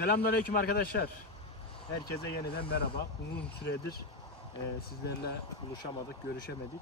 Selamünaleyküm arkadaşlar. Herkese yeniden merhaba. Uzun süredir e, sizlerle buluşamadık, görüşemedik.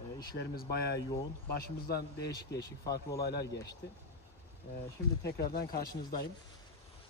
E, işlerimiz bayağı yoğun. Başımızdan değişik değişik farklı olaylar geçti. E, şimdi tekrardan karşınızdayım.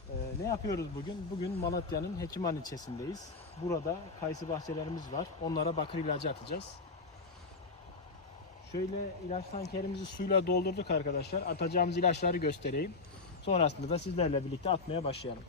E, ne yapıyoruz bugün? Bugün Malatya'nın Hekiman ilçesindeyiz. Burada kayısı bahçelerimiz var. Onlara bakır ilacı atacağız. Şöyle ilaç tankerimizi suyla doldurduk arkadaşlar. Atacağımız ilaçları göstereyim. Sonrasında da sizlerle birlikte atmaya başlayalım.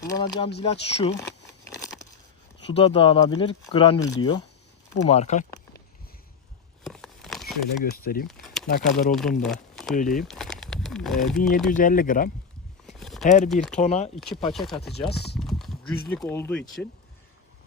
Kullanacağımız ilaç şu. Suda dağılabilir granül diyor. Bu marka. Şöyle göstereyim. Ne kadar olduğunu da söyleyeyim. Ee, 1750 gram. Her bir tona iki paket atacağız. Güzlük olduğu için.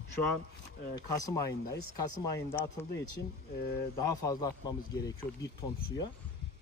Şu an e, Kasım ayındayız. Kasım ayında atıldığı için e, daha fazla atmamız gerekiyor bir ton suya.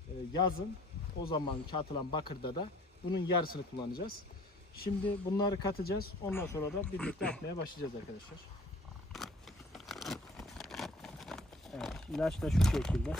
E, yazın o zamanki atılan bakırda da bunun yarısını kullanacağız. Şimdi bunları katacağız. Ondan sonra da birlikte atmaya başlayacağız arkadaşlar. Evet, ilaç da şu şekilde.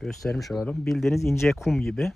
Göstermiş olalım. Bildiğiniz ince kum gibi.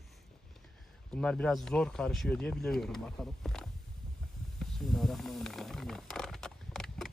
Bunlar biraz zor karışıyor diye biliyorum. Bakalım. Bismillahirrahmanirrahim.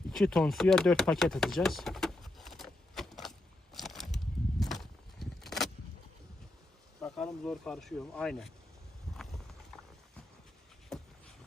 2 ton suya 4 paket atacağız. Bakalım zor karışıyor mu? Aynen.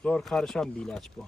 Zor karışan bir ilaç bu.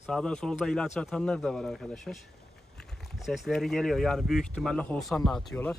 Sağda solda ilaç atanlar da var arkadaşlar. Sesleri geliyor yani büyük ihtimalle Holsan'la atıyorlar.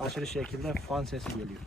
Aşırı şekilde fan sesi geliyor.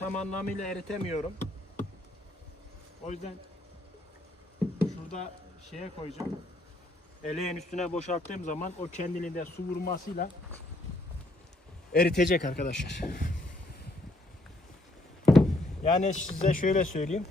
Tam anlamıyla eritemiyorum. O yüzden şurada şeye koyacağım. Eleğin üstüne boşalttığım zaman o kendiliğinden su vurmasıyla eritecek arkadaşlar. Yani size şöyle söyleyeyim.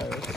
Evet.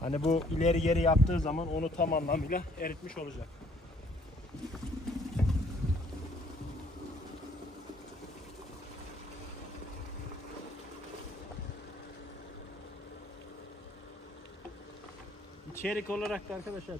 Hani bu ileri geri yaptığı zaman onu tam anlamıyla eritmiş olacak. İçerik olarak da arkadaşlar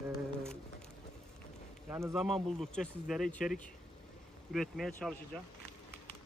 eee, yani zaman buldukça sizlere içerik üretmeye çalışacağım.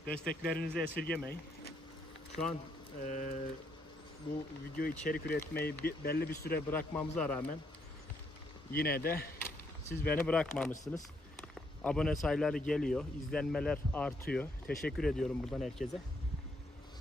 Desteklerinizi esirgemeyin. Şu an eee, bu video içerik üretmeyi belli bir süre bırakmamıza rağmen yine de siz beni bırakmamışsınız. Abone sayıları geliyor, izlenmeler artıyor. Teşekkür ediyorum buradan herkese.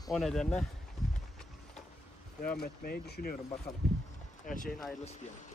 O nedenle devam etmeyi düşünüyorum bakalım. É Achei na ilustração.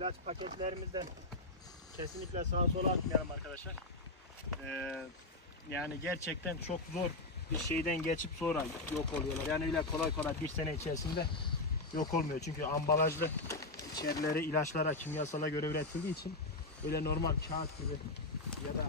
İlaç paketlerimizden kesinlikle sağa sola atmayalım arkadaşlar. Ee, yani gerçekten çok zor bir şeyden geçip sonra yok oluyorlar. Yani öyle kolay kolay bir sene içerisinde yok olmuyor. Çünkü ambalajlı içerileri ilaçlara, kimyasala göre üretildiği için öyle normal kağıt gibi ya da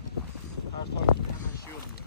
karton gibi hemen şey olmuyor.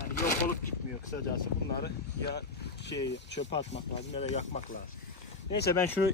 Yani yok olup gitmiyor kısacası. Bunları ya şey çöpe atmak lazım ya da yakmak lazım. Neyse ben şu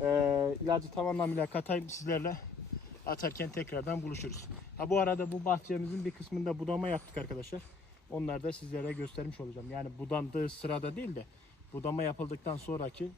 e, ilacı tam anlamıyla katayım sizlerle atarken tekrardan buluşuruz. Ha bu arada bu bahçemizin bir kısmında budama yaptık arkadaşlar. Onları da sizlere göstermiş olacağım. Yani budandığı sırada değil de budama yapıldıktan sonraki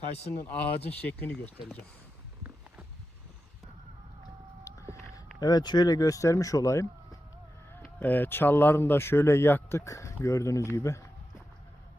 kayısının ağacın şeklini göstereceğim. Evet şöyle göstermiş olayım. E, çallarını da şöyle yaktık gördüğünüz gibi.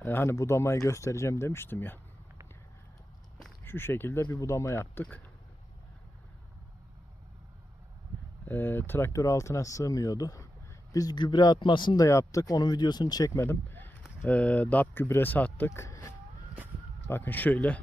E, hani budamayı göstereceğim demiştim ya. Şu şekilde bir budama yaptık. Ee, traktör altına sığmıyordu. Biz gübre atmasını da yaptık. Onun videosunu çekmedim. Ee, DAP gübresi attık. Bakın şöyle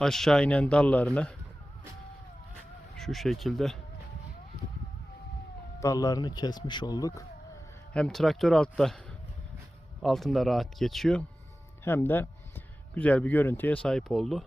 aşağı inen dallarını şu şekilde dallarını kesmiş olduk. Hem traktör altta altında rahat geçiyor hem de güzel bir görüntüye sahip oldu.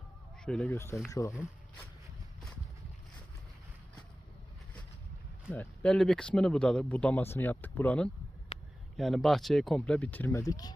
Şöyle göstermiş olalım. Evet, belli bir kısmını budadı, budamasını yaptık buranın. Yani bahçeyi komple bitirmedik.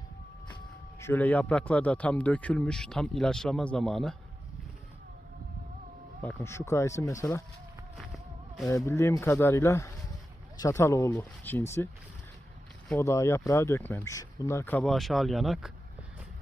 Şöyle yapraklar da tam dökülmüş, tam ilaçlama zamanı. Bakın şu kayısı mesela e, bildiğim kadarıyla Çataloğlu cinsi. O da yaprağı dökmemiş. Bunlar kabağı şal yanak.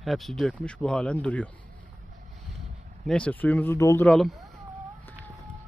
Hepsi dökmüş bu halen duruyor. Neyse suyumuzu dolduralım.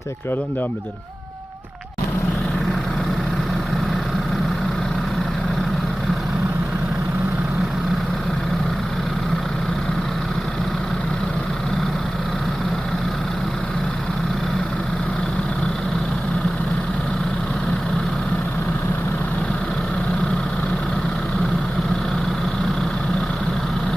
Tekrardan devam edelim.